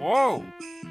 Whoa!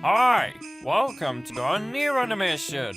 Hi! Welcome to new animation!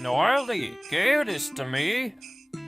Noelle gave this to me,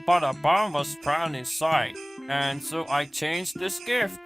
but a bomb was found inside, and so I changed this gift.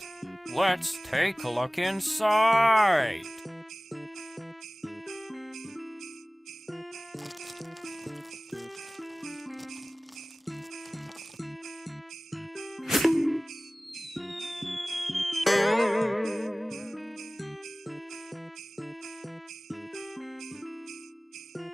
Let's take a look inside.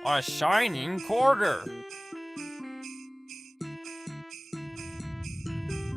A shining quarter.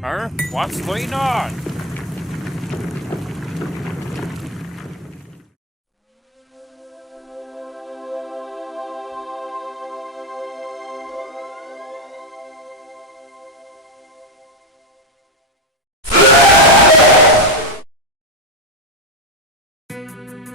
Huh? What's going on?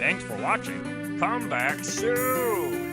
Thanks for watching. Come back soon.